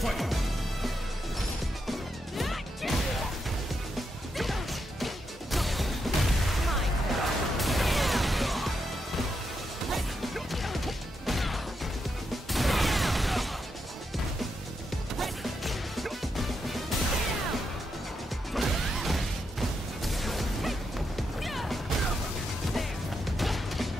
Fight!